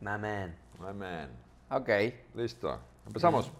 My man. My man. Ok. Listo. Empezamos.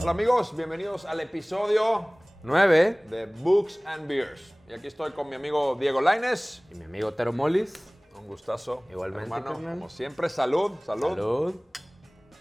Hola amigos, bienvenidos al episodio 9. de Books and Beers. Y aquí estoy con mi amigo Diego Laines. Y mi amigo Tero Molis. Un gustazo. Igualmente, hermano. carnal. Como siempre, salud, salud. Salud.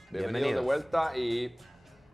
Bienvenidos de vuelta y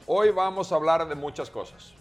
hoy vamos a hablar de muchas cosas.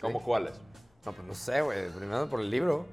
¿Cómo cuáles? No, pues no sé, güey. Primero por el libro.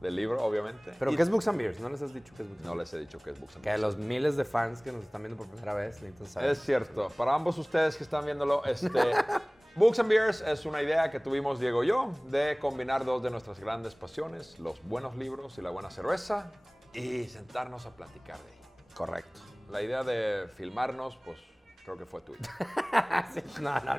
Del libro, obviamente. ¿Pero Y qué es Books and Beers? ¿No les has dicho qué es Books and No Beers? les he dicho que es Books and Que Beers. los miles de fans que nos están viendo por primera vez necesitan saber. Es cierto. Para ambos ustedes que están viéndolo, este, Books and Beers es una idea que tuvimos Diego y yo de combinar dos de nuestras grandes pasiones, los buenos libros y la buena cerveza, y sentarnos a platicar de ello. Correcto. La idea de filmarnos, pues creo que fue tuya. Sí, no, no,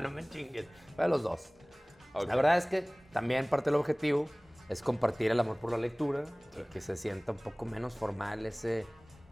no me chingues. Fue de los dos. Ok. La verdad es que también parte del objetivo es compartir el amor por la lectura y que se sienta un poco menos formal ese,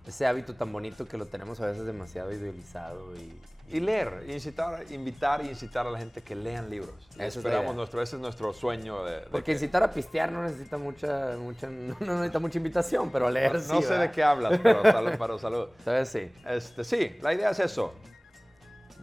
ese hábito tan bonito que lo tenemos a veces demasiado idealizado y, Y leer, incitar, invitar e incitar a la gente que lean libros. Esa es la Esperamos nuestro, ese es nuestro sueño de, de Porque que- incitar a pistear no necesita mucha, mucha no necesita mucha invitación, pero leer no, sí. no sé de ¿verdad? qué hablas, pero salud, pero salud. Entonces sí. Este, sí, la idea es eso.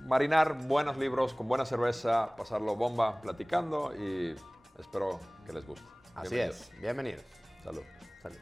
Marinar buenos libros con buena cerveza, pasarlo bomba platicando y espero que les guste. Así Bienvenidos. es. Bienvenidos. Salud. Salud.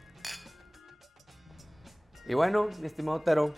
Y bueno, mi estimado Tero,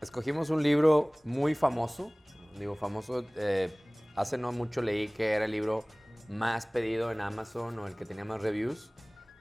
escogimos un libro muy famoso. Digo, famoso, eh, hace no mucho leí que era el libro más pedido en Amazon o el que tenía más reviews.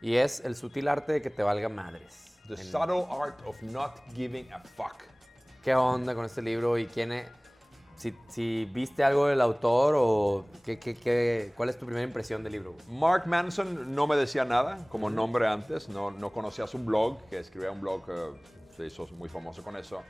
Y es El sutil arte de que te valga madres. The En- subtle art of not giving a fuck. ¿Qué onda con este libro y quién es? Si, si viste algo del autor o qué, qué- qué- cuál es tu primera impresión del libro. Mark Manson no me decía nada como nombre antes, no, no conocía su blog, que escribía un blog, eh, se hizo muy famoso con eso.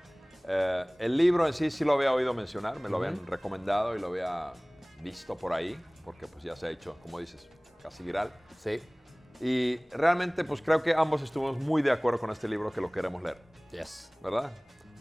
Eh, el libro en sí sí lo había oído mencionar, me lo habían recomendado y lo había visto por ahí, porque pues ya se ha hecho, como dices, casi viral. Sí. Y realmente pues creo que ambos estuvimos muy de acuerdo con este libro que lo queremos leer, Yes. ¿verdad?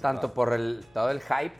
Tanto por el, todo el hype,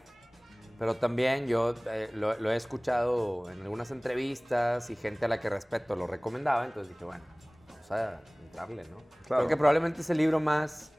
pero también yo eh, lo, lo he escuchado en algunas entrevistas y gente a la que respeto lo recomendaba, entonces dije, bueno, vamos a entrarle, ¿no? Claro. Creo que probablemente es el libro más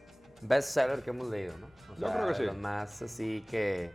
bestseller que hemos leído, ¿no? O Yo creo que sí. Los más así que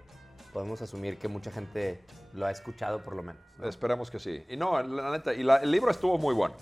podemos asumir que mucha gente lo ha escuchado por lo menos. ¿no? Esperemos que sí. Y no, la neta, y la- el libro estuvo muy bueno.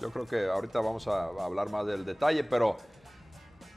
Yo creo que ahorita vamos a, a hablar más del detalle, pero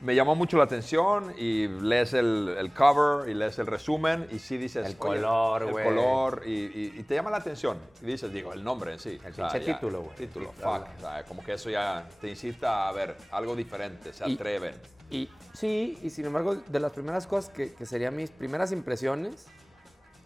me llamó mucho la atención y lees el, el cover y lees el resumen y sí dices... El "Oye, color, El güey". color y, y- y te llama la atención. Y dices, digo, el nombre en sí. El O sea, pinche ya, título, güey. Título, fuck. O sea, como que eso ya te incita a ver algo diferente, se Y- atreven. Y sí, y sin embargo, de las primeras cosas que, que serían mis primeras impresiones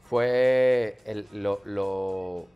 fue el- lo, lo-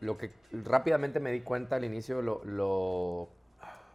lo que rápidamente me di cuenta al inicio, lo, lo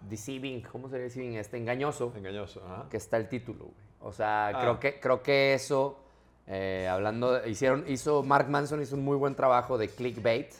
deceiving, ¿cómo sería deceiving? Este engañoso, Engañoso. ajá. que está el título, güey. O sea, Ah. creo, que, creo que eso, eh, hablando, hicieron, hizo, Mark Manson hizo un muy buen trabajo de clickbait,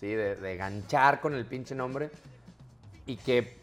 ¿sí? De, de ganchar con el pinche nombre. Y que,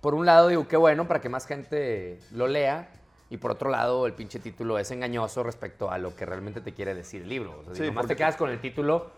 por un lado, digo, qué bueno para que más gente lo lea. Y por otro lado, el pinche título es engañoso respecto a lo que realmente te quiere decir el libro. O sea, si Sí, nomás porque- te quedas con el título,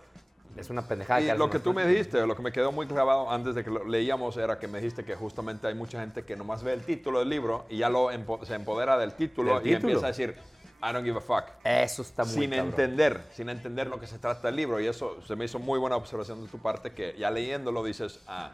es una pendejada. Y quedarse lo que tú me dijiste, lo que me quedó muy clavado antes de que lo leíamos era que me dijiste que justamente hay mucha gente que nomás ve el título del libro y ya lo empo- se empodera del título Del y título. empieza a decir, I don't give a fuck. Eso está muy Sin cabrón. entender, sin entender lo que se trata el libro. Y eso se me hizo muy buena observación de tu parte, que ya leyéndolo dices, ah,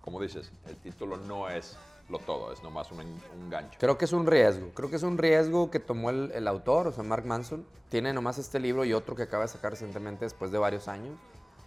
como dices, el título no es lo todo, es nomás un, un gancho. Creo que es un riesgo. Creo que es un riesgo que tomó el, el autor, o sea, Mark Manson. Tiene nomás este libro y otro que acaba de sacar recientemente después de varios años.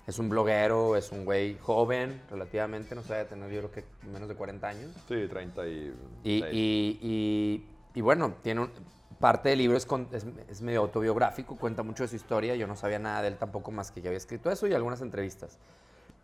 Es un bloguero, es un güey joven, relativamente, no sé, de tener yo creo que menos de 40 años. Sí, 30 y... Y, y- y- y bueno, tiene un- parte del libro es, con- es, es medio autobiográfico, cuenta mucho de su historia. Yo no sabía nada de él tampoco más que ya había escrito eso y algunas entrevistas.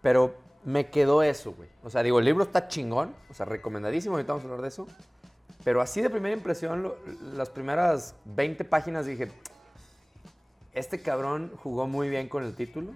Pero me quedó eso, güey. O sea, digo, el libro está chingón, o sea, recomendadísimo, ahorita vamos a hablar de eso. Pero así de primera impresión, lo- las primeras 20 páginas dije, este cabrón jugó muy bien con el título.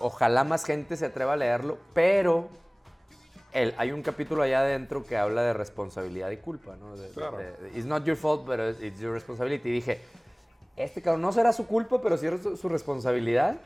Ojalá más gente se atreva a leerlo, pero el- hay un capítulo allá adentro que habla de responsabilidad y culpa, ¿no? De- de- Claro. de- it's not your fault, but it's your responsibility. Y dije, este cabrón no será su culpa, pero sí es su, su responsabilidad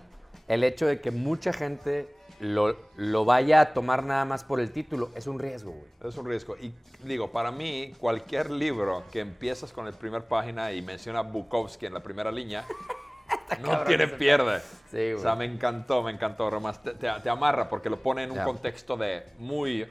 el hecho de que mucha gente lo, lo vaya a tomar nada más por el título es un riesgo, güey. Es un riesgo. Y digo, para mí, cualquier libro que empiezas con la primera página y menciona Bukowski en la primera línea, no tiene pierde. Sí, güey. o sea, me encantó, me encantó. Te, te- te amarra porque lo pone en un contexto de muy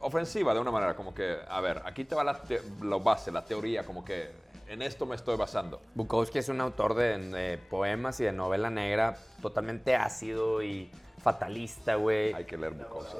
ofensiva de una manera, como que, a ver, aquí te va la, te- la base, la teoría, como que en esto me estoy basando. Bukowski es un autor de, de poemas y de novela negra totalmente ácido y fatalista, güey. Hay que leer Bukowski.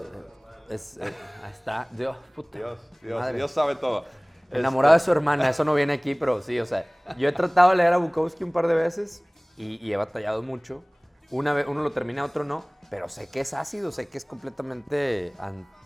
Es, eh, ahí está. Dios, puta. Dios, Dios. Dios sabe todo. Enamorado de Este, su hermana, eso no viene aquí, pero sí, o sea, yo he tratado de leer a Bukowski un par de veces y, y he batallado mucho. Una vez, uno lo termina, otro no, pero sé que es ácido, sé que es completamente...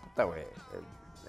puta, güey.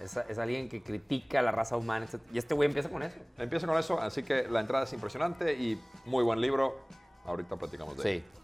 Es, es alguien que critica a la raza humana, etc. Y este güey empieza con eso. Empiezo con eso, así que la entrada es impresionante y muy buen libro. Ahorita platicamos de él. Sí.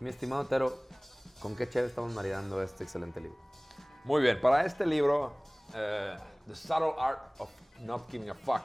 Mi estimado Tero, ¿con qué chévere estamos maridando este excelente libro? Muy bien, para este libro, eh, The Subtle Art of Not Giving a Fuck,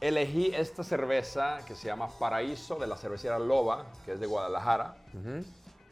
elegí esta cerveza que se llama Paraíso de la cervecera Loba, que es de Guadalajara.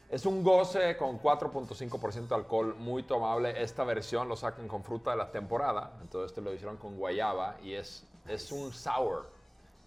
Es un goce con 4.5% de alcohol, muy tomable. Esta versión lo sacan con fruta de la temporada, entonces este lo hicieron con guayaba y es, es un sour.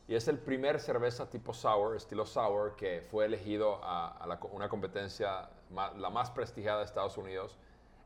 Y es el primer cerveza tipo sour, estilo sour, que fue elegido a, a la una competencia ma- la más prestigiada de Estados Unidos.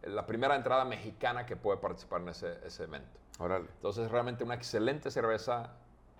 La primera entrada mexicana que puede participar en ese, ese evento. Órale. Entonces, realmente una excelente cerveza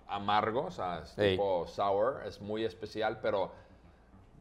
amargo, o sea, es Ey. tipo sour, es muy especial, pero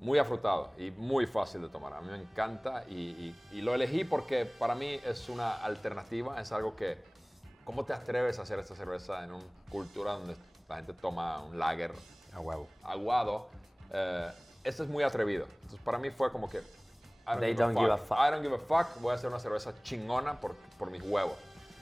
muy afrutado y muy fácil de tomar. A mí me encanta y, y- y lo elegí porque para mí es una alternativa, es algo que, ¿cómo te atreves a hacer esta cerveza en una cultura donde la gente toma un lager A huevo. aguado? Eh, este es muy atrevido. Entonces, para mí fue como que... I don't, They give, don't a give a fuck. fuck. I don't give a fuck. Voy a hacer una cerveza chingona por, por mis huevos.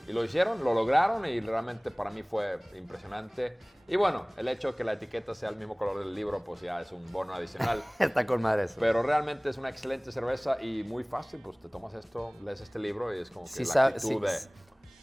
Y lo hicieron, lo lograron y realmente para mí fue impresionante. Y bueno, el hecho de que la etiqueta sea el mismo color del libro, pues ya es un bono adicional. Está con madre eso. Pero realmente es una excelente cerveza y muy fácil. Pues te tomas esto, lees este libro y es como que sí, la actitud sí, de...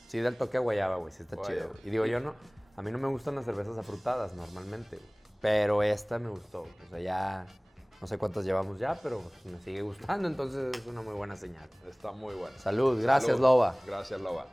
sí, del toque a guayaba, güey, sí está Guayaba. chido. Y digo, yo no, a mí no me gustan las cervezas afrutadas normalmente. Pero esta me gustó. O sea, ya, no sé cuántas llevamos ya, pero me sigue gustando, entonces es una muy buena señal. Está muy bueno. Salud, gracias, Salud. Loba. Gracias, Loba.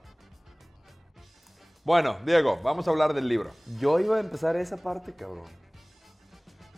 Bueno, Diego, vamos a hablar del libro. Yo iba a empezar esa parte, cabrón.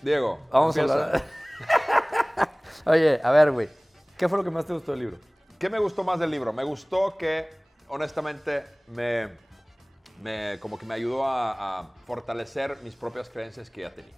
Diego, Vamos a empieza. hablar. Oye, a ver, güey. ¿Qué fue lo que más te gustó del libro? ¿Qué me gustó más del libro? Me gustó que, honestamente, me, me- como que me ayudó a, a fortalecer mis propias creencias que ya tenía.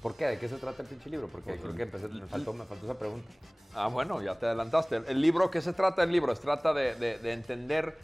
¿Por qué? ¿De qué se trata el pinche libro? Porque creo que empecé, me, faltó, me faltó esa pregunta. Ah, bueno, ya te adelantaste. El, el libro, ¿qué se trata del libro? Se trata de, de- de entender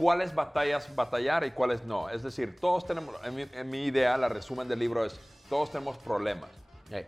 cuáles batallas batallar y cuáles no. Es decir, todos tenemos, en mi, en mi idea, la resumen del libro es, todos tenemos problemas. Ey,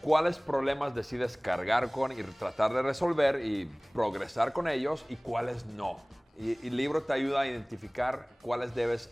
cuáles problemas decides cargar con y tratar de resolver y progresar con ellos y cuáles no. Y, y el libro te ayuda a identificar cuáles debes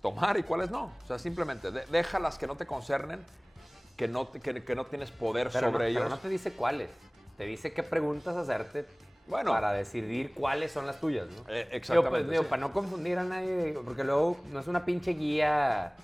tomar y cuáles no. O sea, simplemente de- deja las que no te concernen, que no, te- que, que no tienes poder Pero, no, sobre pero ellos. no te dice cuáles. Te dice qué preguntas hacerte Bueno. para decidir cuáles son las tuyas, ¿no? Eh, exactamente, pues, digo, sí. para no confundir a nadie, porque luego no es una pinche guía,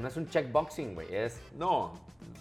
no es un checkboxing, güey. Es No,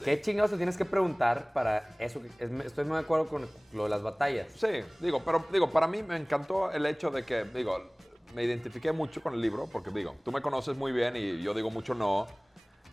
qué chingados te tienes que preguntar para eso. estoy muy de acuerdo con lo de las batallas. Sí, digo, pero digo, para mí me encantó el hecho de que, digo, me identifiqué mucho con el libro, porque digo, tú me conoces muy bien y yo digo mucho no,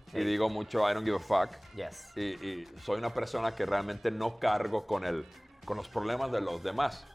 y Sí. digo mucho I don't give a fuck. Yes. Y, y soy una persona que realmente no cargo con, el, con los problemas de los demás.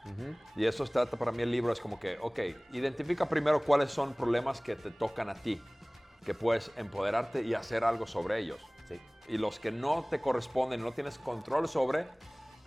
Y eso trata para mí el libro, es como que, ok, identifica primero cuáles son problemas que te tocan a ti, que puedes empoderarte y hacer algo sobre ellos. Sí. Y los que no te corresponden, no tienes control sobre,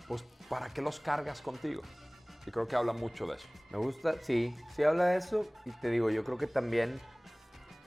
pues ¿para qué los cargas contigo? Y creo que habla mucho de eso. Me gusta, sí, sí habla de eso. Y te digo, yo creo que también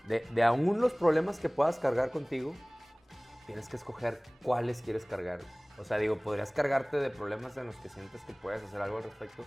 de, de aún los problemas que puedas cargar contigo, tienes que escoger cuáles quieres cargar. O sea, digo, podrías cargarte de problemas en los que sientes que puedes hacer algo al respecto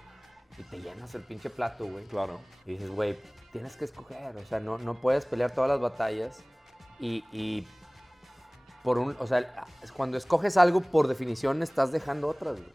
y te llenas el pinche plato, güey. Claro. Y dices, güey, tienes que escoger. O sea, no, no puedes pelear todas las batallas. Y, y por un, o sea, cuando escoges algo, por definición, estás dejando otras, güey.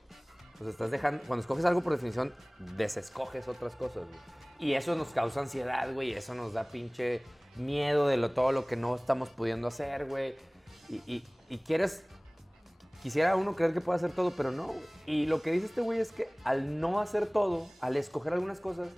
O sea, estás dejando, cuando escoges algo, por definición, desescoges otras cosas, güey. Y eso nos causa ansiedad, güey. Eso nos da pinche miedo de lo, todo lo que no estamos pudiendo hacer, güey. Y, y- y quieres quisiera uno creer que puede hacer todo, pero no. Y lo que dice este güey es que al no hacer todo, al escoger algunas cosas,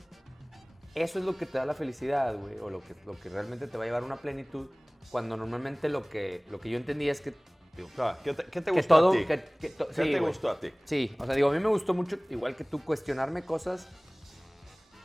eso es lo que te da la felicidad, güey, o lo que, lo que realmente te va a llevar a una plenitud, cuando normalmente lo que, lo que yo entendía es que... digo, ¿qué te, qué te gustó todo... a ti? que- que to- ¿Qué sí, te güey. gustó a ti? Sí, o sea, digo, a mí me gustó mucho, igual que tú, cuestionarme cosas.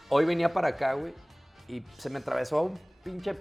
Hoy venía para acá, güey, y se me atravesó un pinche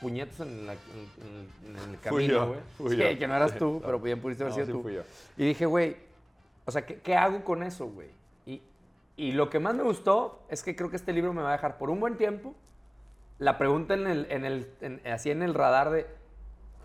puñetas en, la- en- en- el camino, güey. Sí, yo. que no eras tú, pero bien pudiste haber No, sido sí tú. fui yo. Y dije, güey, o sea, ¿qué, qué hago con eso, güey? Y, y lo que más me gustó es que creo que este libro me va a dejar por un buen tiempo la pregunta en el, en el, en- así en el radar de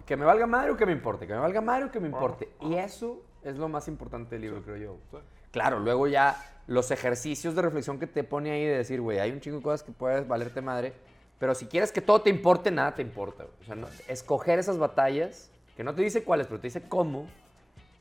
que me valga madre o que me importe, que me valga madre o que me importe. Y eso es lo más importante del libro, creo yo. Sí. Claro, luego ya los ejercicios de reflexión que te pone ahí de decir, güey, hay un chingo de cosas que puedes valerte madre, pero si quieres que todo te importe, nada te importa. O sea, no- escoger esas batallas, que no te dice cuáles, pero te dice cómo,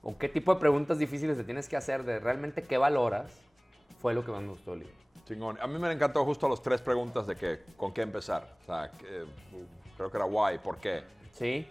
o qué tipo de preguntas difíciles te tienes que hacer de realmente qué valoras, fue lo que más me gustó del libro. Chingón. A mí me encantó justo las tres preguntas de que, con qué empezar. O sea, que, uh, creo que era why, por qué. ¿Sí?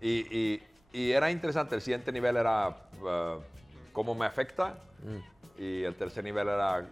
Y, y- y era interesante. El siguiente nivel era uh, cómo me afecta. Y el tercer nivel era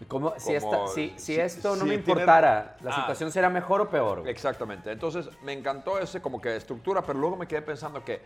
¿Y cómo- si, Como- esta- si, si si- esto no me tiene- importara, ¿la Ah. situación será mejor o peor? güey? Exactamente. Entonces me encantó ese como que estructura, pero luego me quedé pensando que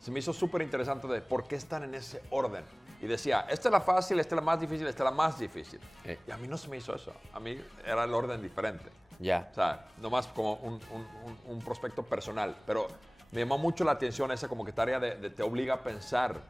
se me hizo súper interesante de por qué están en ese orden. Y decía, esta es la fácil, esta es la más difícil, esta es la más difícil. Eh. Y a mí no se me hizo eso. A mí era el orden diferente. Ya. O sea, nomás como un, un- un- un prospecto personal. Pero me llamó mucho la atención esa como que tarea de, de te obliga a pensar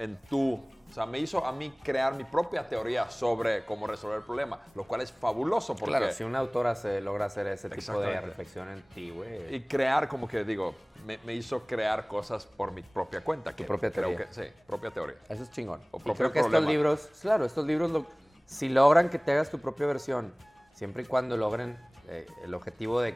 en tú. O sea, me hizo a mí crear mi propia teoría sobre cómo resolver el problema, lo cual es fabuloso porque... Claro, si una autora se logra hacer ese tipo de reflexión en ti, güey. Y crear, como que digo, me, me hizo crear cosas por mi propia cuenta. que propia creo teoría. que Sí, propia teoría. Eso es chingón. O Y propio creo que estos problema. libros, claro, estos libros, lo- si logran que te hagas tu propia versión, siempre y cuando logren eh, el objetivo de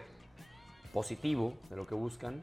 positivo de lo que buscan,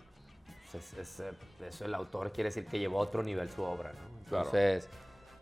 es- es, eh, eso el autor quiere decir que llevó a otro nivel su obra, ¿no? Claro. Entonces,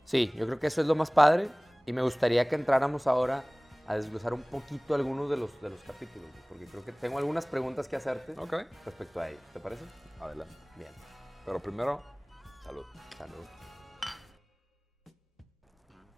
sí, yo creo que eso es lo más padre y me gustaría que entráramos ahora a desglosar un poquito algunos de los, de los capítulos, porque creo que tengo algunas preguntas que hacerte respecto a ellos. ¿Te parece? adelante. Bien. Pero primero, salud. Salud.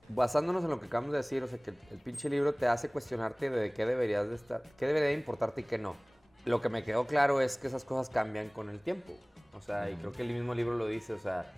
Basándonos en lo que acabamos de decir, o sea, que el, pinche libro te hace cuestionarte de qué deberías de estar, qué debería de importarte y qué no. Lo que me quedó claro es que esas cosas cambian con el tiempo. O sea, y creo que el mismo libro lo dice, o sea,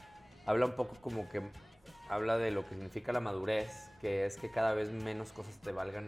habla un poco como que habla de lo que significa la madurez, que es que cada vez menos cosas te valgan,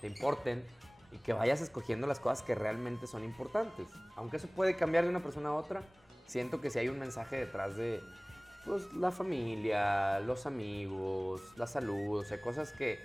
te importen y que vayas escogiendo las cosas que realmente son importantes. Aunque eso puede cambiar de una persona a otra, siento que si hay un mensaje detrás de pues, la familia, los amigos, la salud, o sea, cosas que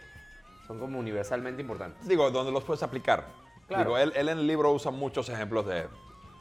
son como universalmente importantes. Digo, donde los puedes aplicar. Claro. Digo, él, él en el libro usa muchos ejemplos de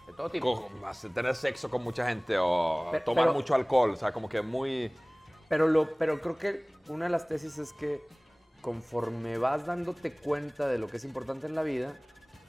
De todo tipo. tener sexo con mucha gente o Pe- tomar pero- mucho alcohol. O sea, como que muy... Pero, lo, pero creo que una de las tesis es que conforme vas dándote cuenta de lo que es importante en la vida,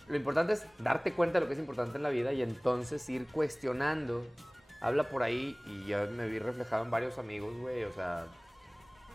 lo importante es darte cuenta de lo que es importante en la vida y entonces ir cuestionando. Habla por ahí y ya me vi reflejado en varios amigos, güey, o sea,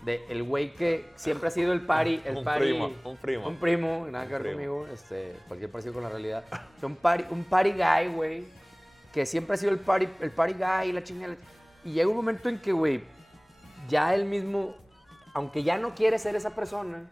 de el güey que siempre ha sido el pari, el Un pari- primo, un primo. Un primo, nada que ver conmigo, este, cualquier parecido con la realidad. Un party, un party guy, güey, que siempre ha sido el party, el party guy, la chingada. Y llega un momento en que, güey, ya él mismo, aunque ya no quiere ser esa persona,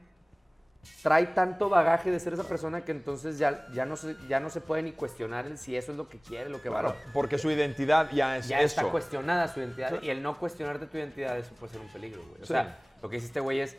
trae tanto bagaje de ser esa persona que entonces ya, ya, no, se, ya no se puede ni cuestionar el si eso es lo que quiere, lo que Claro, valora. porque su identidad ya es Ya eso. está cuestionada su identidad y el no cuestionarte tu identidad, eso puede ser un peligro, güey. O Sí. sea, lo que dice este güey es,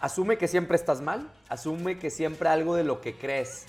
asume que siempre estás mal, asume que siempre algo de lo que crees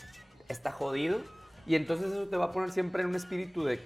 está jodido y entonces eso te va a poner siempre en un espíritu de,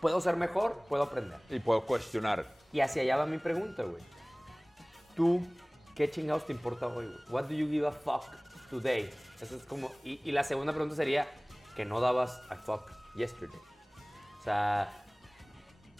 puedo ser mejor, puedo aprender. Y puedo cuestionar. Y hacia allá va mi pregunta, güey. ¿Tú qué chingados te importa hoy, güey? What do you give a fuck today? Eso es como... Y, y la segunda pregunta sería que no dabas a fuck yesterday. O sea,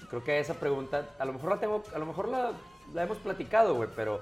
creo que esa pregunta, a lo mejor la tengo, a lo mejor la, la hemos platicado, güey, pero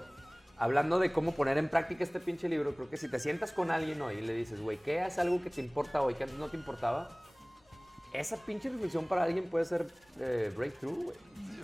hablando de cómo poner en práctica este pinche libro, creo que si te sientas con alguien hoy y le dices, güey, ¿qué es algo que te importa hoy que antes no te importaba? Esa pinche reflexión para alguien puede ser eh, breakthrough, güey.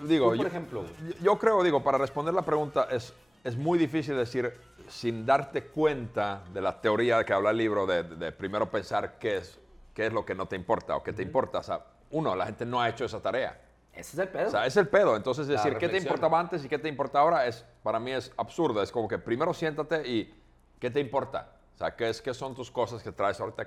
Digo, Tú, por yo- ejemplo, Yo creo, digo, para responder la pregunta, es, es muy difícil decir sin darte cuenta de la teoría que habla el libro, de, de primero pensar qué es, qué es lo que no te importa o qué te importa. O sea, uno, la gente no ha hecho esa tarea. Ese es el pedo. O sea, es el pedo. Entonces, La decir qué te reflexión. importaba antes y qué te importa ahora, es, para mí es absurdo. Es como que primero siéntate y ¿qué te importa? O sea, ¿qué, es, qué son tus cosas que traes ahorita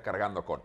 cargando con?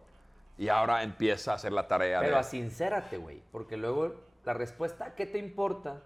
Y ahora empieza a hacer la tarea Pero de... asincérate, güey. Porque luego la respuesta, ¿qué te importa?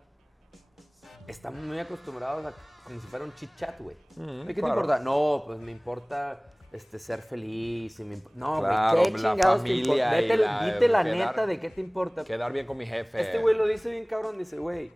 Estamos muy acostumbrados a como si fuera un chit chat, güey. Mm, ¿Qué claro. te importa? No, pues me importa este, ser feliz. y me imp- No, güey, Claro, ¿qué la chingados te familia importa? Vete- la- dite la quedar- neta de qué te importa. Quedar bien con mi jefe. Este güey lo dice bien cabrón, dice, güey,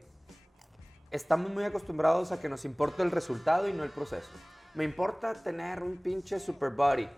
estamos muy acostumbrados a que nos importe el resultado y no el proceso. Me importa tener un pinche super body.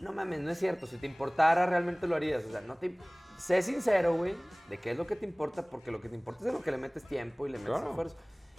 No mames, no es cierto. Si te importara, realmente lo harías. O sea, no te... Sé sincero, güey, de qué es lo que te importa, porque lo que te importa es lo que le metes tiempo y le metes Claro. esfuerzo.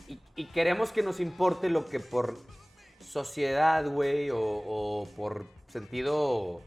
Y, y queremos que nos importe lo que por sociedad, güey, o, o por sentido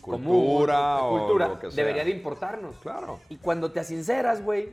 común, Cultura o cultura, lo que sea. debería de importarnos. Claro. Y cuando te asinceras, güey,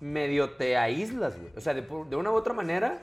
medio te aíslas, güey. O sea, de, una u otra manera.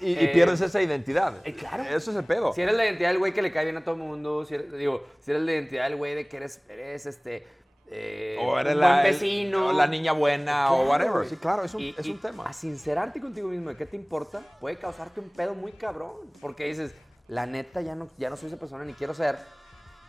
Y, y eh, pierdes esa identidad. eh, claro. Eso es el pedo. Si eres la identidad del güey que le cae bien a todo el mundo, si eres, digo, si eres la identidad del güey de que eres, eres este. Eh, o eres un la, buen el- vecino. o la niña buena Claro, o whatever. Sí, claro, es un, Y- es y un tema. A sincerarte contigo mismo de qué te importa, puede causarte un pedo muy cabrón. Porque dices, la neta, ya no, ya no soy esa persona ni quiero ser.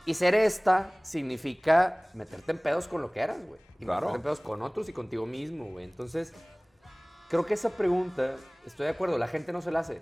Y ser esta significa meterte en pedos con lo que eras, güey. Y Claro. meterte en pedos con otros y contigo mismo, güey. Entonces, creo que esa pregunta, estoy de acuerdo, la gente no se la hace.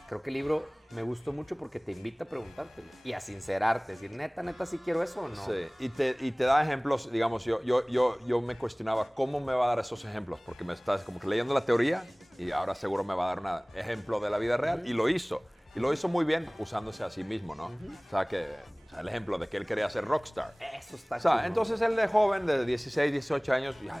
Creo que el libro me gustó mucho porque te invita a preguntártelo y a sincerarte, decir, neta, neta, si quiero eso o no. Sí, y te, y te da ejemplos, digamos, yo, yo, yo, yo me cuestionaba cómo me va a dar esos ejemplos, porque me estás como que leyendo la teoría y ahora seguro me va a dar un ejemplo de la vida real, y lo hizo. Y lo hizo muy bien usándose a sí mismo, ¿no? O sea, que, o sea, el ejemplo de que él quería ser rockstar. Eso está O sea, chingón. entonces él de joven, de 16, 18 años, ya,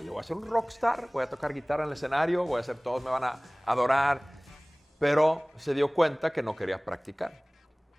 yo voy a ser un rockstar, voy a tocar guitarra en el escenario, voy a hacer, todos me van a adorar. Pero se dio cuenta que no quería practicar.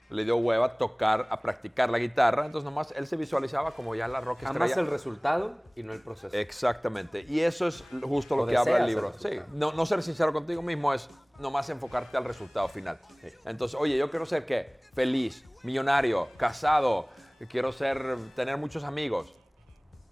Le dio hueva tocar, a practicar la guitarra, entonces nomás él se visualizaba como ya la rock estrella. el resultado y no el proceso. Exactamente. Y eso es justo lo O que habla el libro. Sí, no, no ser sincero contigo mismo es nomás enfocarte al resultado final. Entonces, oye, yo quiero ser qué? Feliz, millonario, casado, quiero ser, tener muchos amigos.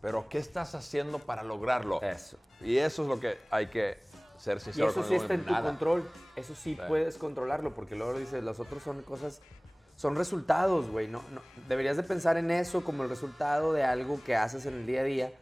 Pero, ¿qué estás haciendo para lograrlo? Eso. Y eso es lo que hay que ser Y sincero eso sí está en tu control. Eso sí Sí. puedes controlarlo, porque luego dices, los otros son cosas, son resultados, güey. No, no, deberías de pensar en eso como el resultado de algo que haces en el día a día,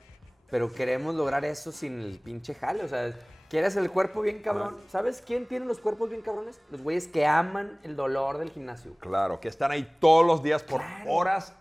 pero queremos lograr eso sin el pinche jale. O sea, quieres el cuerpo bien cabrón. ¿Sabes quién tiene los cuerpos bien cabrones? Los güeyes que aman el dolor del gimnasio. Claro, que están ahí todos los días por Claro. horas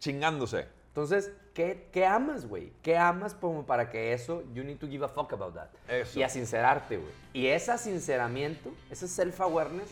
chingándose. Entonces, ¿qué, qué amas, güey? ¿Qué amas como para que eso, you need to give a fuck about that? Eso. Y a sincerarte, güey. Y ese sinceramiento, ese self-awareness,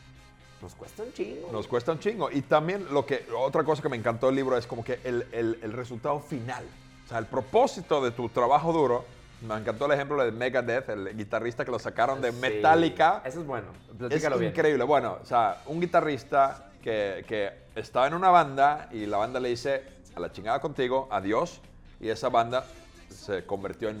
nos cuesta un chingo. Nos cuesta un chingo. Y también lo que, otra cosa que me encantó del libro es como que el, el- el resultado final. O sea, el propósito de tu trabajo duro. Me encantó el ejemplo de Megadeth, el guitarrista que lo sacaron de Sí. Metallica. Eso es bueno. Es Platícalo bien. increíble. Bueno, o sea, un guitarrista que, que estaba en una banda y la banda le dice a la chingada contigo, adiós, y esa banda se convirtió en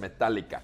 Metallica.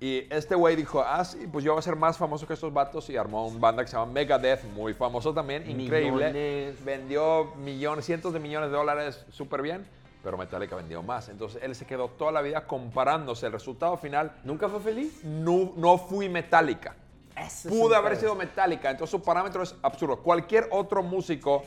Y este güey dijo, ah, sí, pues yo voy a ser más famoso que estos vatos y armó una banda que se llama Megadeth, muy famoso también, increíble. Millones. Vendió millones, cientos de millones de dólares, súper bien, pero Metallica vendió más. Entonces él se quedó toda la vida comparándose. El resultado final, ¿Nunca fue feliz? no, no fui Metallica. Eso un haber sido Metallica, entonces su parámetro es absurdo. Cualquier otro músico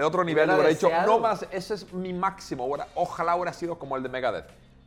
de otro nivel Hubiera hubiera dicho, no más, ese es mi máximo. ojalá hubiera sido como el de Megadeth.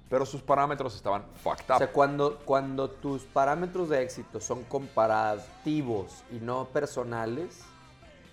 Pero sus parámetros estaban fucked O up. sea, cuando, cuando tus parámetros de éxito son comparativos y no personales,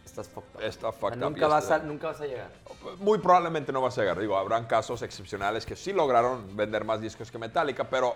estás fucked up. Está O sea, fucked up. y nunca, vas a, nunca vas a llegar. Muy probablemente no vas a llegar. Digo, habrán casos excepcionales que sí lograron vender más discos que Metallica, pero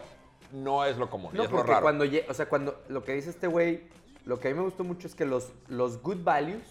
no es lo común. y No, es lo raro. cuando, o sea, cuando lo que dice este güey, lo que a mí me gustó mucho es que los, los good values,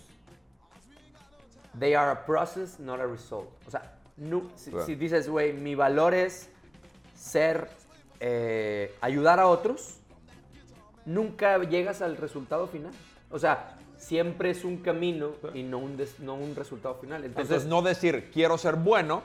they are a process, not a result. O sea, no- si, Claro. si dices, güey, mi valor es ser, eh, ayudar a otros, nunca llegas al resultado final. O sea, siempre es un camino y no un, des- no un resultado final. Entonces, Entonces, no decir quiero ser bueno,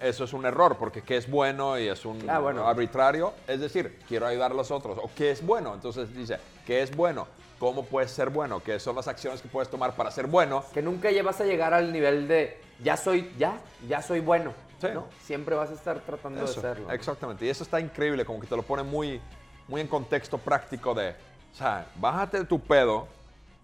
eso es un error, porque qué es bueno y es un Ah, bueno. arbitrario. Es decir, quiero ayudar a los otros. O qué es bueno. Entonces dice, ¿qué es bueno? ¿Cómo puedes ser bueno? ¿Qué son las acciones que puedes tomar para ser bueno? que nunca vas a llegar al nivel de ya soy, ya, ya soy bueno. Sí. ¿no? Siempre vas a estar tratando Eso, de serlo. exactamente. Y eso está increíble, como que te lo pone muy, muy en contexto práctico de, o sea, bájate de tu pedo,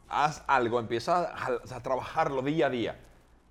haz algo, empieza a, a trabajarlo día a día.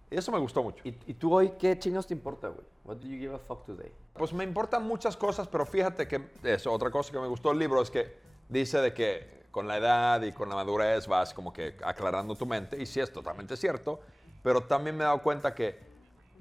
Y eso me gustó mucho. ¿Y, y tú hoy qué chingos te importa, güey? What do you give a fuck today? Pues me importan muchas cosas, pero fíjate que eso, otra cosa que me gustó del libro es que dice de que con la edad y con la madurez vas como que aclarando tu mente, y sí es totalmente cierto, pero también me he dado cuenta que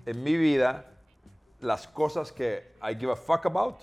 en mi vida las cosas que I give a fuck about,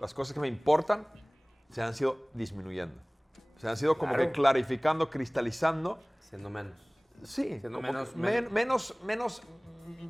las cosas que me importan, se han sido disminuyendo. Se han sido como Claro. que clarificando, cristalizando. Siendo menos. Sí, Siendo menos- menos, menos,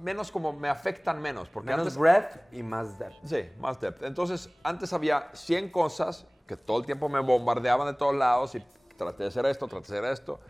menos como me afectan menos. Porque Menos antes, breadth y más depth. Sí, más depth. Entonces, antes había 100 cosas que todo el tiempo me bombardeaban de todos lados y traté de hacer esto, traté de hacer esto.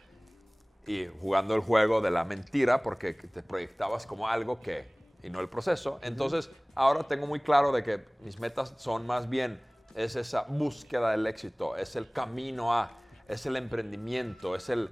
Y jugando el juego de la mentira porque te proyectabas como algo que, y no el proceso. Entonces, ahora tengo muy claro de que mis metas son más bien, es esa búsqueda del éxito, es el camino a, es el emprendimiento, es el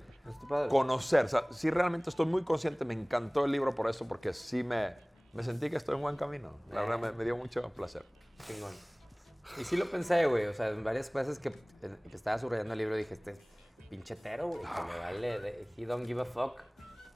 conocer. O sea, sí realmente estoy muy consciente, me encantó el libro por eso, porque sí me, me sentí que estoy en buen camino. La verdad, me, me dio mucho placer. Chingón. Y sí lo pensé, güey. O sea, en varias veces que, que estaba subrayando el libro dije, este pinchetero, güey, que me vale. de- he don't give a fuck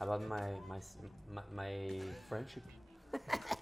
about my, my, my, my friendship.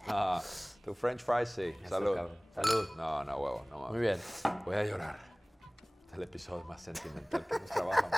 Ah, tu French fries, sí. Eso, Salud. cabrón. Salud. No, no, huevo. No. Muy bien. Voy a llorar. Es el episodio más sentimental que hemos trabajado.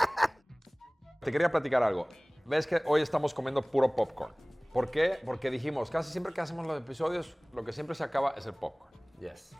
Te quería platicar algo. Ves que hoy estamos comiendo puro popcorn. ¿Por qué? Porque dijimos, casi siempre que hacemos los episodios, lo que siempre se acaba es el popcorn. Yes.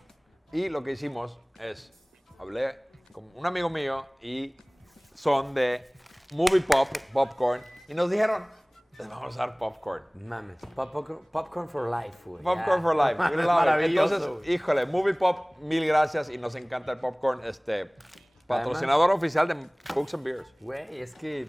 Y lo que hicimos es, hablé con un amigo mío y son de Movie Pop, Popcorn, y nos dijeron, les vamos a dar popcorn. Mames. Popcorn, popcorn for life, güey. Popcorn Ya. for life. Maravilloso, Entonces, híjole, Movie Pop, mil gracias y nos encanta el popcorn. Este, patrocinador oficial de Books and Beers. Güey, es que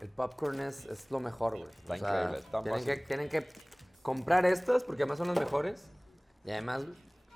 el popcorn es, es lo mejor, güey. Está increíble, está tienen, fácil. que, tienen que comprar estas porque además son las mejores. Y además,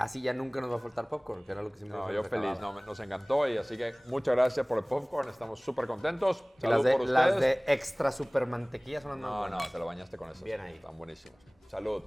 así ya nunca nos va a faltar popcorn, que era lo que siempre No, yo feliz, no, nos encantó y así que muchas gracias por el popcorn, estamos súper contentos. Y Salud las de, por las ustedes. de extra super mantequilla son las más No, no, buenas. te lo bañaste con eso. Bien ahí. Están buenísimos. Salud.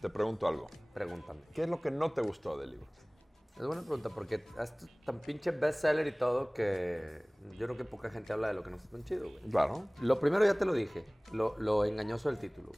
Te pregunto algo. Pregúntame. ¿Qué es lo que no te gustó del libro? Es buena pregunta porque es tan pinche bestseller y todo que yo creo que poca gente habla de lo que no está tan chido, güey. Claro. Lo primero ya te lo dije, lo, lo engañoso del título.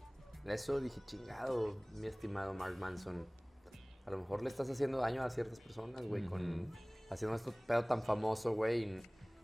Eso dije, chingado, mi estimado Mark Manson. A lo mejor le estás haciendo daño a ciertas personas, güey, con haciendo esto pedo tan famoso, güey, y,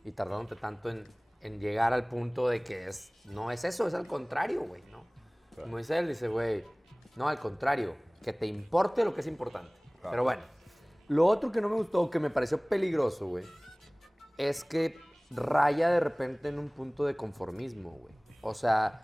y tardándote tanto en, en llegar al punto de que es, no es eso, es al contrario, güey, ¿no? Como dice él, dice, güey, no, al contrario, que te importe lo que es importante. Claro. Pero bueno, lo otro que no me gustó, que me pareció peligroso, güey, es que raya de repente en un punto de conformismo, güey. O sea,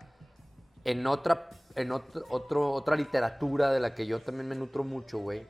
en otra, en otro, otro- otra literatura de la que yo también me nutro mucho, güey,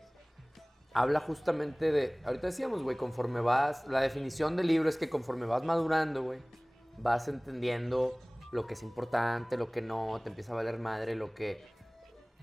habla justamente de, ahorita decíamos, güey, conforme vas, la definición del libro es que conforme vas madurando, güey, vas entendiendo lo que es importante, lo que no, te empieza a valer madre, lo que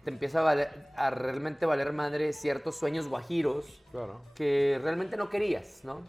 te empieza a, valer- a realmente valer madre ciertos sueños guajiros Claro. que realmente no querías, ¿no?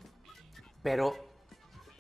Pero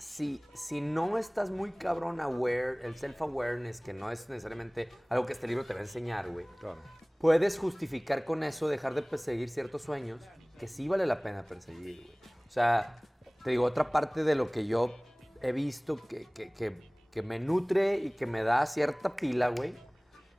si, si no estás muy cabrón aware, el self-awareness, que no es necesariamente algo que este libro te va a enseñar, güey, Claro. puedes justificar con eso dejar de perseguir ciertos sueños que sí vale la pena perseguir, güey. O sea, te digo, otra parte de lo que yo he visto que, que- que- que me nutre y que me da cierta pila, güey,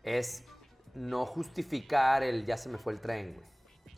es no justificar el ya se me fue el tren, güey.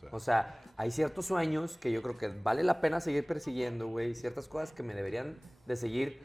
Sí. O sea, hay ciertos sueños que yo creo que vale la pena seguir persiguiendo, güey. Ciertas cosas que me deberían de seguir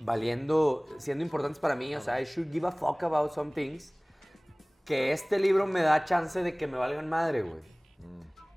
valiendo, siendo importantes para mí. O sea, I should give a fuck about some things. Que este libro me da chance de que me valgan madre, güey.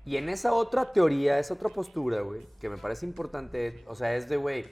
Y en esa otra teoría, esa otra postura, güey, que me parece importante, o sea, es de, güey,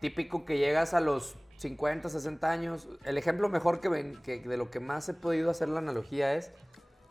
típico que llegas a los 50, 60 años. El ejemplo mejor que, ven, que de lo que más he podido hacer la analogía es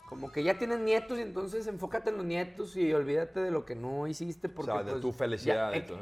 como que ya tienes nietos y entonces enfócate en los nietos y olvídate de lo que no hiciste. Porque, sea, de pues, tu felicidad, ya- de tu-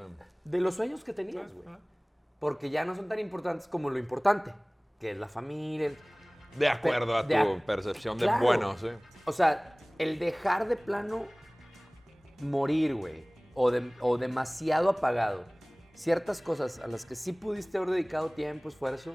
de los sueños que tenías, güey. Porque ya no son tan importantes como lo importante, que es la familia. el- De acuerdo a de tu percepción de bueno, sí. O sea, el dejar de plano morir, güey, o, de- o demasiado apagado. Ciertas cosas a las que sí pudiste haber dedicado tiempo, esfuerzo,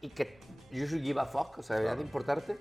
y que you should give a fuck, o sea, debería de importarte.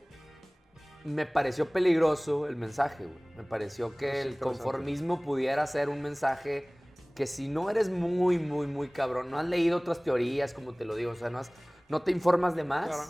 Me pareció peligroso el mensaje, güey. Me pareció que Es el conformismo pudiera ser un mensaje que si no eres muy, muy, muy cabrón, no has leído otras teorías, como te lo digo, o sea, no, has- no te informas de más, Claro.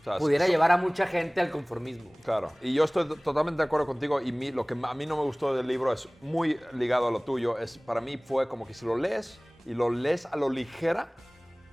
O sea, pudiera llevar a mucha gente al conformismo. Claro, y yo estoy to- totalmente de acuerdo contigo y mi- lo que a mí no me gustó del libro es muy ligado a lo tuyo, es para mí fue como que si lo lees y lo lees a lo ligera,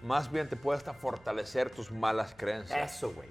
más bien te puede hasta fortalecer tus malas creencias. Eso, güey.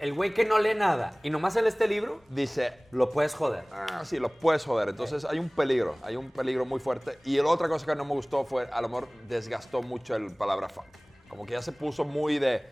El güey que no lee nada y nomás lee este libro, Dice, lo puedes joder. ah, sí, lo puedes joder, entonces hay un peligro, hay un peligro muy fuerte. Y la otra cosa que no me gustó fue, a lo mejor desgastó mucho el palabra fuck. Como que ya se puso muy de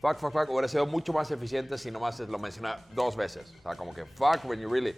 fuck, fuck, fuck, hubiera sido mucho más eficiente si nomás lo menciona dos veces. O sea, como que fuck when you really...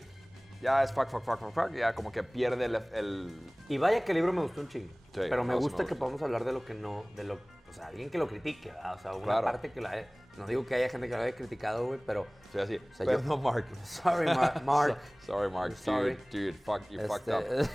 Ya es fuck, fuck, fuck, fuck, fuck, ya como que pierde el... el- Y vaya que el libro me gustó un chingo. Sí, pero me gusta me que gusta. podamos hablar de lo que no, de lo, o sea, alguien que lo critique, ¿verdad? o sea, una Claro. parte que la no digo que haya gente que lo haya criticado, güey, pero sea, así. O sea, yo- Perdón, Mark. sorry, Mar- Mark. Sorry, Mark. Sorry. Dude, dude, fuck, you fucked up.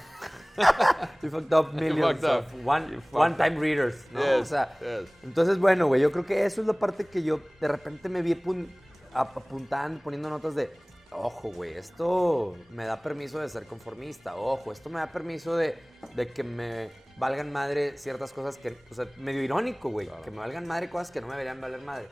Este, you fucked up millions fucked up. of one, You one time readers, ¿no? Yes, o sea, yes. entonces, bueno, güey, yo creo que eso es la parte que yo de repente me vi apun- ap- apuntando, poniendo notas de, ojo, güey, esto me da permiso de ser conformista, ojo, esto me da permiso de, de que me valgan madre ciertas cosas que, o sea, medio irónico, güey, Claro. que me valgan madre cosas que no me deberían valer madre.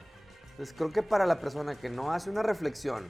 Entonces, creo que para la persona que no hace una reflexión,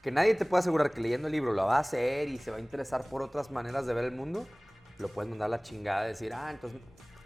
que nadie te puede asegurar que leyendo el libro lo va a hacer y se va a interesar por otras maneras de ver el mundo, lo puedes mandar a la chingada y decir, ah, entonces,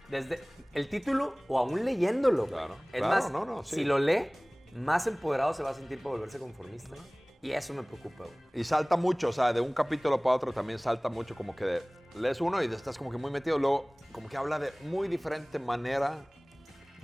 desde el título o aún leyéndolo. Claro, Es claro, más, no, no, sí. si lo lee, más empoderado se va a sentir para volverse conformista. Y eso me preocupa, güey. Y salta mucho, o sea, de un capítulo para otro también salta mucho, como que de- lees uno y estás como que muy metido, luego como que habla de muy diferente manera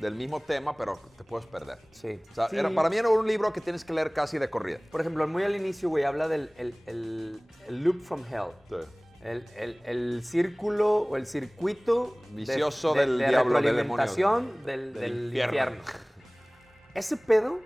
del mismo tema, pero te puedes perder. Sí. O sea, Sí. era- para mí era un libro que tienes que leer casi de corrida. Por ejemplo, muy al inicio, güey, habla del el, el- el loop from hell. Sí. El, el- el círculo o el circuito de- Vicioso de, del de diablo, del demonio. retroalimentación del, Del del infierno. infierno. Ese pedo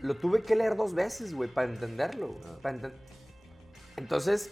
lo tuve que leer dos veces, güey, para entenderlo. Ah. para enten- Entonces,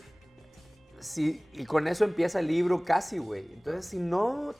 sí, y con eso empieza el libro casi, güey. Entonces, si no,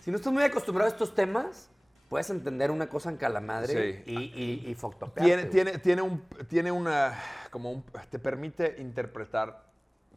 si no estás muy acostumbrado a estos temas, puedes entender una cosa en calamadre Sí. y, y, Tiene, tiene, tiene, un, tiene una, como un, te permite interpretar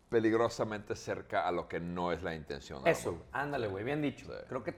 peligrosamente cerca a lo que no es la intención. Eso, ándale, güey, bien dicho. Sí. Creo que,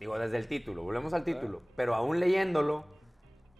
digo, desde el título, volvemos al título, pero aún leyéndolo,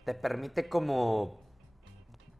te permite como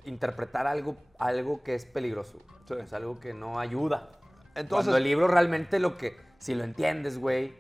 interpretar algo, algo que es peligroso. Sí. Es algo que no ayuda. Entonces- Cuando el libro realmente lo que, si lo entiendes, güey,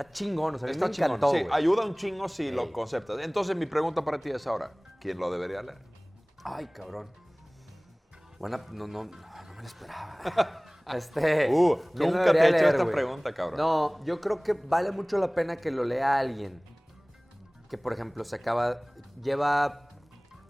está chingón. O sea, a mí Está me chingón. encantó, Sí, güey. ayuda un chingo si lo conceptas. Entonces mi pregunta para ti es ahora, ¿quién lo debería leer? Ay, cabrón. Buena, no, no, no, no me lo esperaba. Este, Uh, ¿quién lo nunca te debería he hecho leer, esta güey? pregunta, cabrón. No, yo creo que vale mucho la pena que lo lea alguien que, por ejemplo, se acaba, lleva,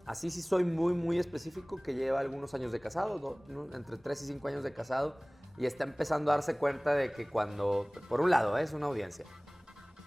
así sí soy muy, muy específico, que lleva algunos años de casado, do- ¿no? entre 3 y 5 años de casado, y está empezando a darse cuenta de que cuando, por un lado, ¿eh? es una audiencia,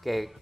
que,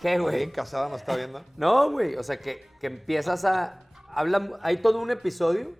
¿qué, güey? casada no está viendo. No, güey, o sea, que, que empiezas a, habla, hay todo un episodio,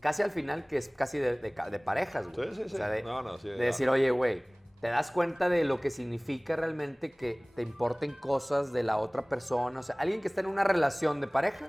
casi al final, que es casi de, de ca- de parejas, güey. Sí, sí, O sí. sea, de, No, no, sí, de no. decir, oye, güey, te das cuenta de lo que significa realmente que te importen cosas de la otra persona. O sea, alguien que está en una relación de pareja,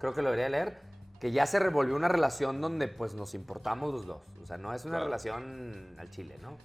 creo que lo debería leer, que ya se revolvió una relación donde pues nos importamos los dos. O sea, no es una Claro. relación al chile, ¿no?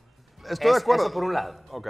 Estoy de Es- acuerdo. Eso por un lado. Ok.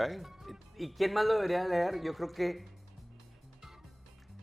¿Y quién más lo debería leer? Yo creo que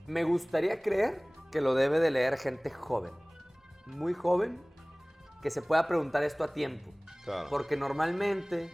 me gustaría creer que lo debe de leer gente joven, muy joven, que se pueda preguntar esto a tiempo. Claro. Porque normalmente,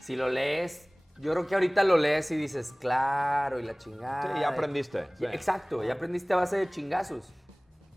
si lo lees, yo creo que ahorita lo lees y dices, claro, y la chingada. Sí, ya aprendiste. Sí. Exacto, ya aprendiste a base de chingazos.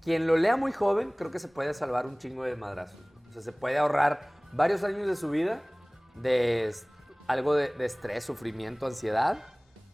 Quien lo lea muy joven, creo que se puede salvar un chingo de madrazos. O sea, se puede ahorrar varios años de su vida de algo de, de estrés, sufrimiento, ansiedad,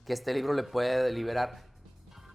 que este libro le puede liberar.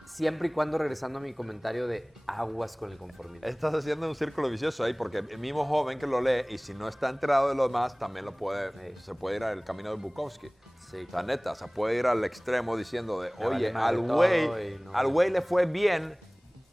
Siempre y cuando regresando a mi comentario de aguas con el conformismo. Estás haciendo un círculo vicioso ahí porque el mismo joven que lo lee y si no está enterado de lo demás también lo puede, Sí. se puede ir al camino de Bukowski. Sí, La neta, se puede ir al extremo diciendo de, Me vale oye, madre al güey, y no- al güey le fue bien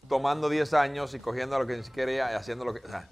tomando 10 años y cogiendo lo que ni siquiera quería y haciendo lo que, o sea,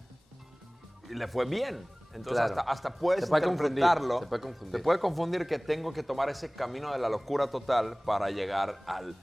y le fue bien. Entonces Claro. hasta, hasta puedes Se puede confundir, se puede confundir. Te puede confundir que tengo que tomar ese camino de la locura total para llegar al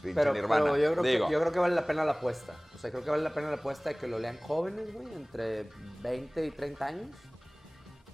pinche Pero, nirvana. pero yo, creo Digo, que, yo creo que vale la pena la apuesta. O sea, creo que vale la pena la apuesta de que lo lean jóvenes, güey, entre 20 y 30 años.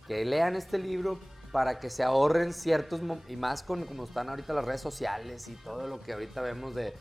Que lean este libro para que se ahorren ciertos, y más con como están ahorita las redes sociales y todo lo que ahorita vemos de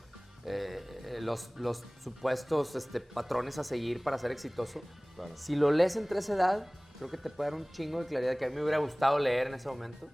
eh, los, los supuestos este, patrones a seguir para ser exitoso. Claro. Si lo lees entre esa edad, creo que te puede dar un chingo de claridad que a mí me hubiera gustado leer en ese momento.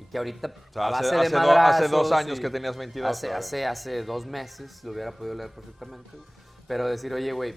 Y que ahorita, O sea, a hace- de hace do- madrazos hace dos años que tenías 22 Hace, hace, hace dos meses lo hubiera podido leer perfectamente. Pero decir, oye, güey,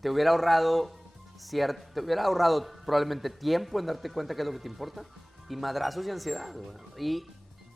te hubiera ahorrado cier- te hubiera ahorrado probablemente tiempo en darte cuenta qué es lo que te importa y madrazos y ansiedad, güey. Y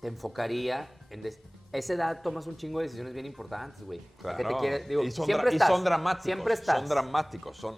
te enfocaría en des- esa edad tomas un chingo de decisiones bien importantes, güey. Porque te Claro. quieres- digo, y, son siempre dra- y estás, son dramáticos. Siempre estás. Son dramáticos. Son,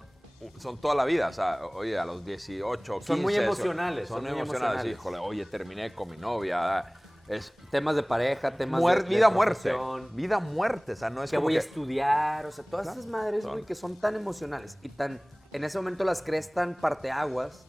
son toda la vida. O sea, oye, a los 18, 15. Son muy emocionales, Son, son muy emocionales. emocionales. Híjole, oye, terminé con mi novia. Es Temas de pareja, temas muer- de, de vida, muerte. profesión. Vida, muerte. O sea, no es que como voy que... a estudiar, o sea, todas Claro, esas madres, güey, que son tan emocionales y tan, en ese momento las crees tan parteaguas,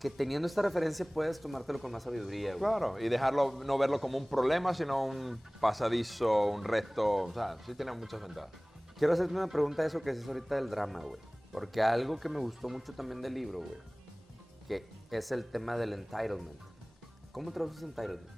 que teniendo esta referencia puedes tomártelo con más sabiduría, güey. Claro, y dejarlo, no verlo como un problema, sino un pasadizo, un reto. O sea, sí tiene muchas ventajas. Quiero hacerte una pregunta de eso que es ahorita del drama, güey. Porque algo que me gustó mucho también del libro, güey, que es el tema del entitlement. ¿Cómo traduces entitlement?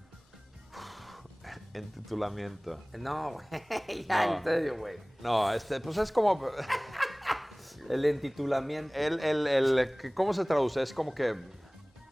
Entitulamiento. No, güey, ya No. en serio, güey. No, este, pues es como... El entitulamiento. El, el, el- ¿Cómo se traduce? Es como que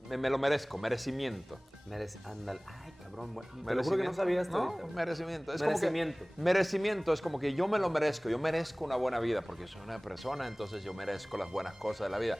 me, me lo merezco, merecimiento. Merece, ándale. Ay, cabrón, güey. Te lo juro que no sabía hasta No, ahorita, güey. merecimiento. Es Merecimiento. Como que, merecimiento es como que yo me lo merezco. Yo merezco una buena vida porque soy una persona, entonces yo merezco las buenas cosas de la vida.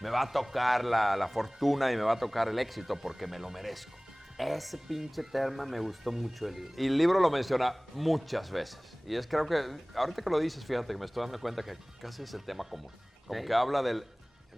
Me va a tocar la, la fortuna y me va a tocar el éxito porque me lo merezco. Ese pinche terma me gustó mucho del libro. Y el libro lo menciona muchas veces. Y es creo que, ahorita que lo dices, fíjate que me estoy dando cuenta que casi es el tema común. Como que habla del,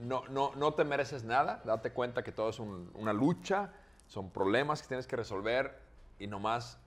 no, no, no te mereces nada, date cuenta que todo es un- una lucha, son problemas que tienes que resolver y nomás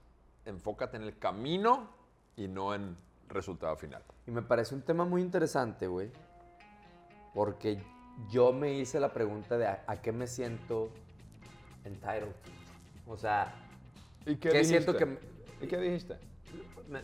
enfócate en el camino y no en resultado final. Y me parece un tema muy interesante, güey. Porque yo me hice la pregunta de a, a qué me siento entitled. O sea, ¿Y ¿Qué siento que me- ¿Y qué dijiste?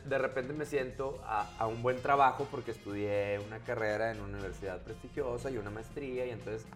de repente me siento a, a un buen trabajo porque estudié una carrera en una universidad prestigiosa y una maestría y entonces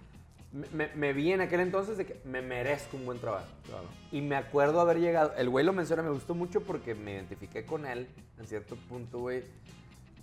me, vi en aquel entonces de que me merezco un buen trabajo. Claro. Y me acuerdo haber llegado, el güey lo menciona, me gustó mucho porque me identifiqué con él en cierto punto, güey,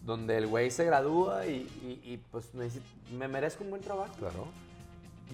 donde el güey se gradúa y, y- y, pues me dice, me merezco un buen trabajo. Claro.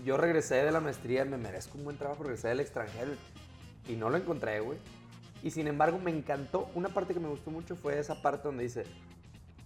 Yo regresé de la maestría, me merezco un buen trabajo, regresé del extranjero y no lo encontré, güey. Y sin embargo me encantó, una parte que me gustó mucho fue esa parte donde dice,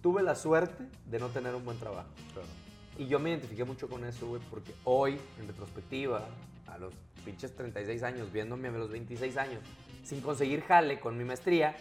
tuve la suerte de no tener un buen trabajo. claro. Y yo me identifiqué mucho con eso, güey, porque hoy, en retrospectiva, a los pinches 36 años, viéndome a los 26 años, sin conseguir jale con mi maestría,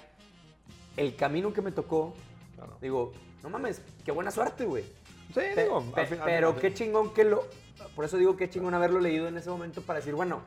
el camino que me tocó, Claro. digo, no mames, qué buena suerte, güey. Sí, Pe- digo, pe- fin- pero qué chingón que lo... Por eso digo qué chingón haberlo leído en ese momento para decir, bueno,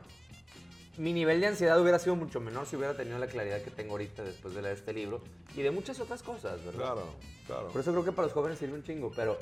mi nivel de ansiedad hubiera sido mucho menor si hubiera tenido la claridad que tengo ahorita después de leer este libro y de muchas otras cosas, ¿verdad? Claro, claro. Por eso creo que para los jóvenes sirve un chingo, pero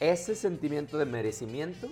ese sentimiento de merecimiento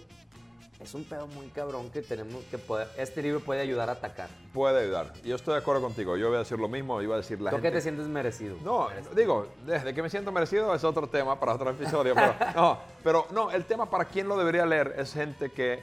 es un pedo muy cabrón que tenemos que poder, este libro puede ayudar a atacar. Puede ayudar. Yo estoy de acuerdo contigo. Yo voy a decir lo mismo. Iba a decir la ¿Tú gente... qué te sientes merecido? No, Merecido. digo, desde que me siento merecido es otro tema para otro episodio. Pero no, pero no, el tema para quien lo debería leer es gente que,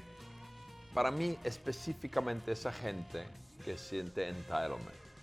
para mí específicamente esa gente que siente entitlement,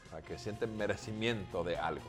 o sea, que siente merecimiento de algo.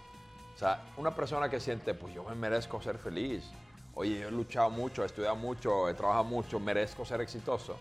O sea, una persona que siente, pues yo me merezco ser feliz. Oye, yo he luchado mucho, he estudiado mucho, he trabajado mucho, merezco ser exitoso.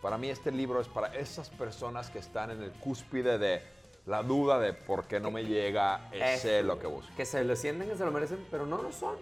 Para mí este libro es para esas personas que están en el cúspide de la duda de por qué no me llega ese lo que busco. Que se lo sienten que se lo merecen, pero no lo son.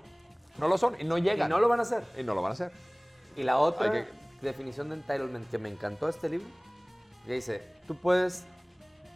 No lo son y no Y llegan. no lo van a hacer. Y no lo van a hacer. Y la otra definición de entitlement que me encantó este libro, que dice, tú puedes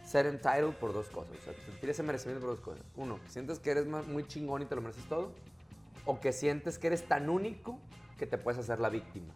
ser entitled por dos cosas. O sea, sentir ese merecimiento por dos cosas. Uno, sientes que eres muy chingón y te lo mereces todo. O que sientes que eres tan único que te puedes hacer la víctima.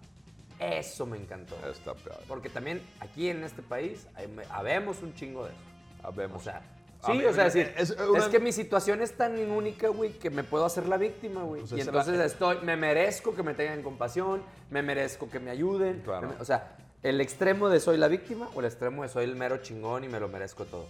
Eso me encantó. Está. Porque también aquí en este país hay- habemos un chingo de eso. Habemos. O sea, sí, mí- o sea, decir, es- que mi situación es tan única, güey, que me puedo hacer la víctima, güey. Pues y entonces la- estoy, me merezco que me tengan compasión, me merezco que me ayuden. Claro. me- o sea, el extremo de soy la víctima o el extremo de soy el mero chingón y me lo merezco todo.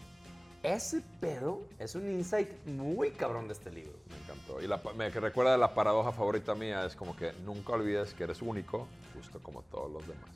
Ese pedo es un insight muy cabrón de este libro. Me encantó. Y la me que recuerda la paradoja favorita mía es como que nunca olvides que eres único, justo como todos los demás.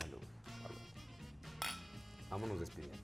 Salud. Salud. vámonos despidiendo.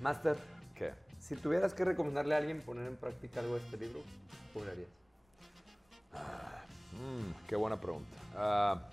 Master, ¿Qué? si tuvieras que recomendarle a alguien poner en práctica algo de este libro, ¿cómo lo harías? Mm, qué buena pregunta. Ah,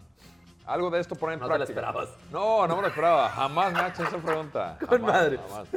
algo de esto poner en No te la práctica. esperabas. No, no me lo esperaba. Jamás me ha hecho esa pregunta. Con Jamás, madre. jamás.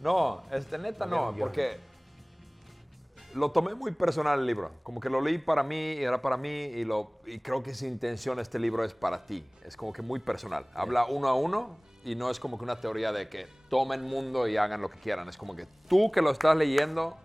No, este, neta no, porque lo tomé muy personal el libro. Como que lo leí para mí y era para mí y, lo, y creo que sin intención este libro es para ti. Es como que muy personal. Habla uno a uno y no es como que una teoría de que tomen mundo y hagan lo que quieran. Es como que tú que lo estás leyendo,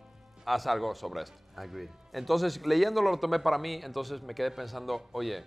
haz algo sobre esto. Agree. Entonces, leyéndolo lo tomé para mí, entonces me quedé pensando, oye,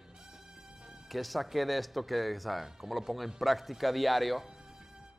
¿qué saqué de esto? Que, sea, ¿Cómo lo pongo en práctica diario?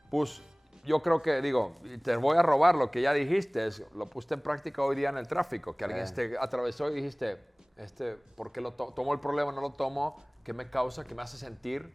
Pues yo creo que, digo, te voy a robar lo que ya dijiste, es, lo puse en práctica hoy día en el tráfico, que alguien Eh. te atravesó y dijiste, este, ¿por qué lo to- tomo el problema, no lo tomo? ¿Qué me causa? ¿Qué me hace sentir?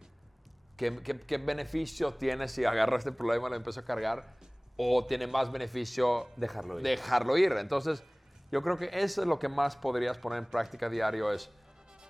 ¿Qué, qué, qué beneficio tiene si agarro este problema y lo empiezo a cargar? ¿O tiene más beneficio Dejarlo ir. dejarlo ir? Entonces, yo creo que eso es lo que más podrías poner en práctica diario, es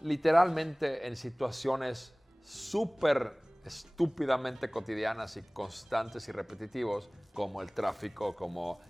literalmente en situaciones súper estúpidamente cotidianas y constantes y repetitivos, como el tráfico, como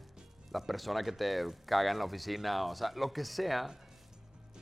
la persona que te caga en la oficina, o sea, lo que sea,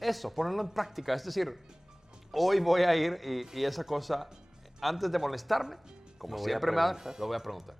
eso, ponerlo en práctica. Es decir, hoy voy a ir y, y esa cosa, antes de molestarme, como siempre me da, lo voy a preguntar.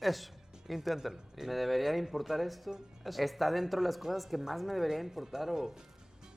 Eso, inténtenlo. ¿Me debería de importar esto? Eso. ¿Está dentro de las cosas que más me debería de importar? O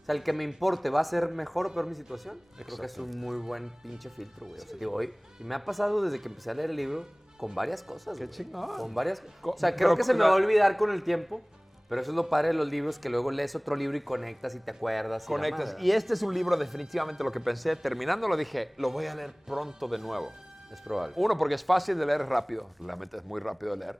sea, el que me importe, ¿va a ser mejor o peor mi situación? Creo que es un muy buen pinche filtro, güey. O sea, digo, hoy, y me ha pasado desde que empecé a leer el libro con varias cosas. Qué güey. chingón. Con varias O sea, creo pero que se me va a olvidar con el tiempo, pero eso es lo padre de los libros, que luego lees otro libro y conectas y te acuerdas. y la conectas. madre. Y este es un libro definitivamente lo que pensé, terminando lo dije, lo voy a leer pronto de nuevo. Es probable. Uno, porque es fácil de leer rápido, realmente es muy rápido de leer.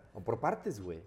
O por partes, güey.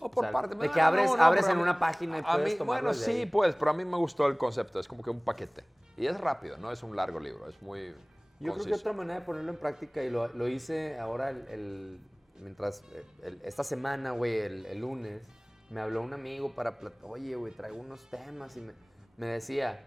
O por sea, parte de que abres- abres en mí- una página y a puedes mí- Bueno, sí, ahí. pues, pero a mí me gustó el concepto, es como que un paquete. Y es rápido, no es un largo libro, es muy Yo creo que otra manera de ponerlo en práctica, y lo, lo hice ahora, el, el- mientras, el- esta semana, güey, el, el lunes, me habló un amigo para, oye, güey, traigo unos temas, y me, me decía,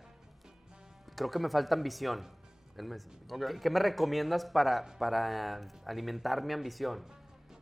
creo que me falta ambición. Él me decía. ¿qué, qué me recomiendas para, para alimentar mi ambición?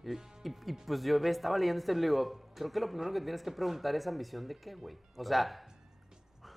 Y, y- y, pues yo estaba leyendo esto y le digo, creo que lo primero que tienes que preguntar es ambición de qué, güey. O sea,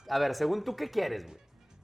a ver, según tú, ¿qué quieres, güey?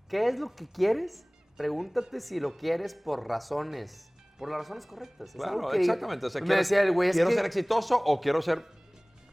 ¿Qué es lo que quieres? Pregúntate si lo quieres por razones, por las razones correctas. Es algo Claro, que- exactamente. o sea, me quiero- decía el güey, es ¿Quiero que- ser exitoso o quiero ser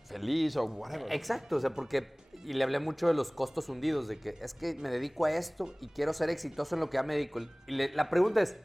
feliz o whatever? Exacto, o sea, porque, y le hablé mucho de los costos hundidos, de que es que me dedico a esto y quiero ser exitoso en lo que ya me dedico. Y le- la pregunta es,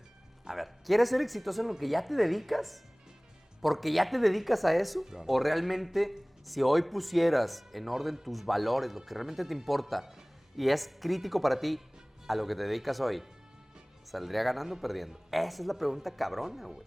a ver, ¿quieres ser exitoso en lo que ya te dedicas? ¿Porque ya te dedicas a eso? Claro. ¿O realmente, si hoy pusieras en orden tus valores, lo que realmente te importa, y es crítico para ti a lo que te dedicas hoy, ¿saldría ganando o perdiendo? Esa es la pregunta cabrona, güey.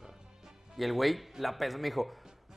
Y el güey la pensó me dijo,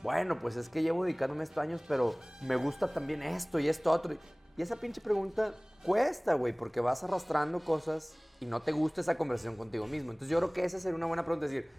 bueno, pues es que llevo dedicándome estos años, pero me gusta también esto y esto otro. Y esa pinche pregunta cuesta, güey, porque vas arrastrando cosas y no te gusta esa conversación contigo mismo. Entonces yo creo que esa sería una buena pregunta, decir,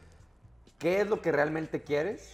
¿qué es lo que realmente quieres?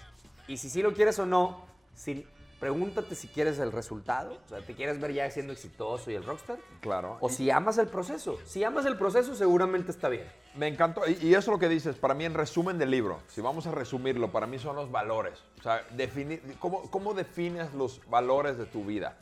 Y si sí lo quieres o no, si, pregúntate si quieres el resultado, o sea, ¿te quieres ver ya siendo exitoso y el rockstar? Claro. O si amas el proceso. Si amas el proceso, seguramente está bien. Me encantó. Y, y eso es lo que dices, para mí en resumen del libro, si vamos a resumirlo, para mí son los valores. O sea, definir, ¿cómo, ¿cómo defines los valores de tu vida?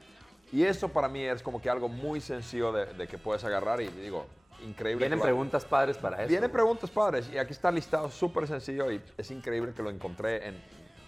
Y eso para mí es como que algo muy sencillo de, de que puedes agarrar y digo, increíble. Vienen que preguntas padres para eso. Vienen preguntas padres y aquí está listado súper sencillo y es increíble que lo encontré en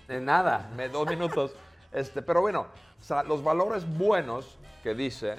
De nada. me- dos minutos. Este, pero bueno, o sea, los valores buenos que dice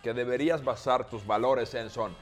que deberías basar tus valores en son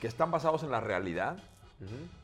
que están basados en la realidad,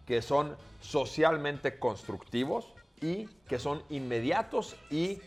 que son socialmente constructivos y que son inmediatos y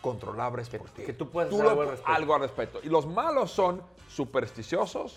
controlables por ti. que tú puedes Tú hacer algo al algo al respecto. Y los malos son supersticiosos,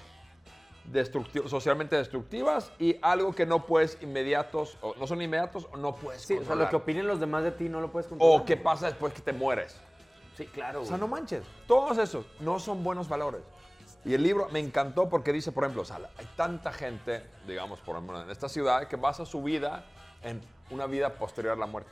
destructi- socialmente destructivas y algo que no puedes inmediatos, o no son inmediatos o no puedes Sí, o sea, lo controlar. que opinen los demás de ti no lo puedes controlar. O qué pasa después que te mueres. Sí, claro. O sea, güey. no manches. Todos esos no son buenos valores. Y el libro me encantó porque dice, por ejemplo, o sea, hay tanta gente, digamos, por ejemplo, en esta ciudad que basa su vida en una vida posterior a la muerte.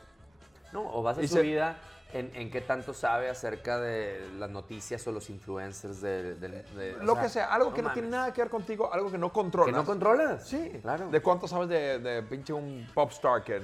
No, o vas a Y su vida en, en qué tanto sabe acerca de las noticias o los influencers de... de- de- o Lo sea, que sea, algo que no mames. tiene nada que ver contigo, algo que no controlas. ¿Que no controlas? Sí, claro. ¿De cuánto sabes de, de pinche un pop star que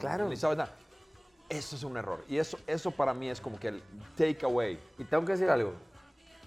Claro. ni sabes nada? Eso es un error. Y eso, eso para mí es como que el takeaway. Y tengo que decir algo.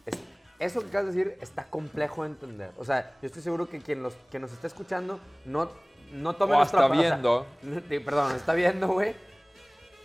Es- eso que acabas de decir está complejo de entender. O sea, yo estoy seguro que quien, los, nos está escuchando no, no tome O nuestra o sea, viendo. perdón, está viendo, güey.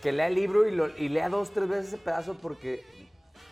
Que lea el libro y, lo- y lea dos, tres veces ese pedazo porque,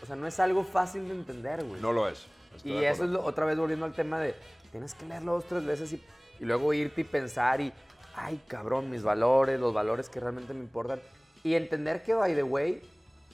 o sea, no es algo fácil de entender, güey. No lo es. Estoy Y eso es lo- otra vez volviendo al tema de tienes que leerlo dos, tres veces y, y luego irte y pensar y, ay, cabrón, mis valores, los valores que realmente me importan. Y entender que, by the way,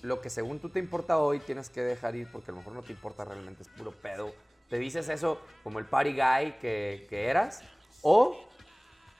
lo que según tú te importa hoy tienes que dejar ir porque a lo mejor no te importa realmente, es puro pedo. Te dices eso como el party guy que, que eras o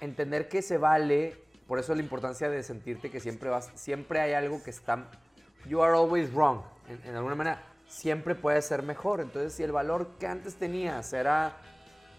entender que se vale, por eso la importancia de sentirte que siempre vas, siempre hay algo que está, you are always wrong, en, en alguna manera, siempre puede ser mejor. Entonces, si el valor que antes tenías era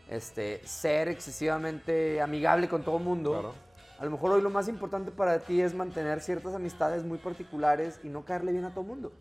este, ser excesivamente amigable con todo el mundo, Claro. a lo mejor hoy lo más importante para ti es mantener ciertas amistades muy particulares y no caerle bien a todo el mundo.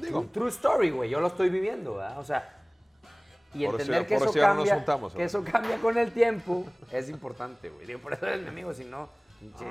Digo, True, true story, güey. Yo lo estoy viviendo, ¿verdad? O sea, y entender eso- que, eso nos cambia, juntamos, que eso cambia con el tiempo es importante, güey. Digo, por eso eres mi amigo, si no... pinche-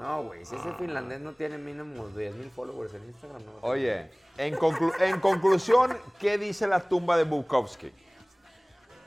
No, güey, si ese finlandés no tiene mínimo 10 mil followers en Instagram, no. Oye, en, conclu- en conclusión, ¿qué dice la tumba de Bukowski?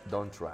Don't try.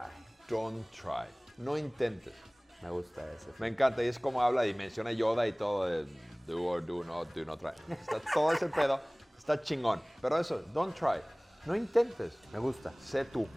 Don't try. No intentes. Me gusta ese. Me encanta y es como habla y menciona Yoda y todo de do or do not, do not try. Está todo ese pedo, está chingón. Pero eso, don't try. No intentes. Me gusta. Sé tú.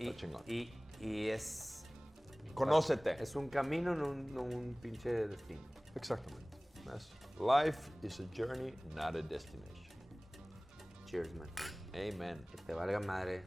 Y, Está chingón. y, y es... Conócete. Es un camino, no un, no un pinche destino. Exactamente. Life is a journey, not a destination. Cheers, man. Amen. Que te valga madre.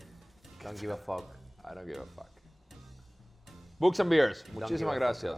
Don't give a fuck. I don't give a fuck. Books and Beers. Don't Muchísimas gracias.